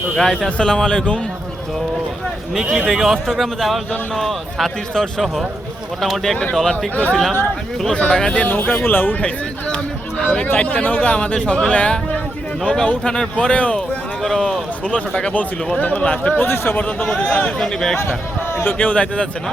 তো গাইস আসসালামু আলাইকুম। তো নিকলি থেকে অষ্টগ্রামে যাওয়ার জন্য ছাতির স্তর সহ মোটামুটি একটা ডলার ঠিক করছিলাম। ষোলোশো টাকা দিয়ে নৌকাগুলো উঠাইছি। ওই চারটা নৌকা আমাদের মিলায়া নৌকা উঠানোর পরেও মনে করো ষোলোশো টাকা বলছিল প্রথমে লাস্টে পঁচিশশো পর্যন্ত বলছে ছাতিরশো নিবে একটা কিন্তু কেউ যাইতে যাচ্ছে না।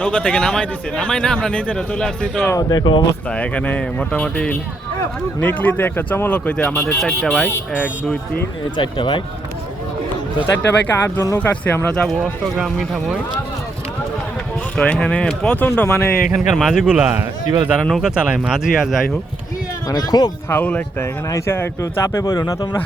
নৌকা থেকে নামাই দিছে। নামাই না, আমরা নিজেরা চলে আসছি। তো দেখো অবস্থা। এখানে মোটামুটি নিকলিতে একটা চমলক হইতে আমাদের চারটা বাইক এক, দুই, তিন, এই চারটা বাইক তো চারটা বাইকে আটজন লোক আসছি, আমরা যাব অষ্টগ্রাম মিঠামই তো এখানে প্রচণ্ড মানে এখানকার মাঝিগুলা, কি বলে, যারা নৌকা চালায়, মাঝি আর যাই হোক মানে খুব ফাউল একটা। এখানে আইসা একটু চাপে পড়ো না তোমরা।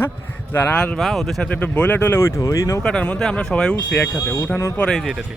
যারা আসবা, ওদের সাথে একটু বইলে টলে উঠো। এই নৌকাটার মধ্যে আমরা সবাই উঠছি একসাথে। উঠানোর পরে এই যে এটাতে,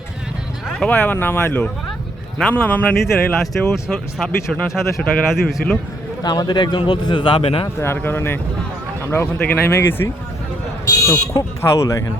সবাই আবার নামাইলো। নামলাম আমরা নিজেরাই লাস্টে ও ছাব্বিশশো না সাতাশশো টাকা রাজি হয়েছিল। তা আমাদের একজন বলতেছে যাবে না তো যার কারণে আমরা ওখান থেকে নামে গেছি। তো খুব ফাউল এখানে।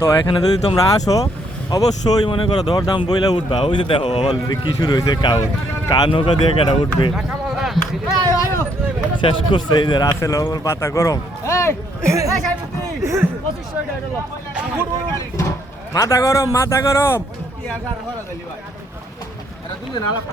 তো এখানে যদি তোমরা আসো, অবশ্যই মনে করো দরদাম বইলা উঠবা। ওই যে দেখো, অলরেডি কি শুরু হয়েছে, কাউ কার নৌকা দিয়ে কেটা উঠবে? শেষ করছে, এই যে রাসেল পাতা গরম। মাথা গরম মাথা গরম।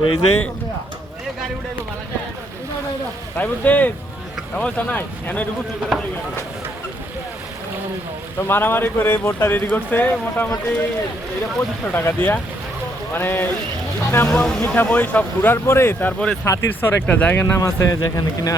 এই যে সাইবুদ্দিন সমস্যা নাই। এনে তো মারামারি করে বোর্ডটা রেডি করছে। মোটামুটি এটা পঁচিশশো টাকা দিয়া। মানে মিঠা বই সব ঘুরার পরে তারপরে ছাতির সর একটা জায়গার নাম আছে যেখানে কিনা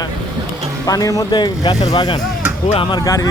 পানির মধ্যে গাছের বাগান। ও আমার গাড়ি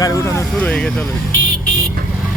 গাড়ি উঠানো শুরু হয়ে গেছে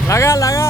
লাগা লাগা।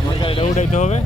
আমার গাড়িটা উঠাইতে হবে।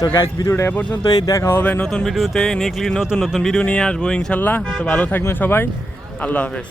তো গাইজ ভিডিওটা এ পর্যন্ত এই দেখা হবে নতুন ভিডিওতে। নেকলি নতুন নতুন ভিডিও নিয়ে আসব ইনশাল্লাহ। তো ভালো থাকবেন সবাই। আল্লাহ হাফেজ।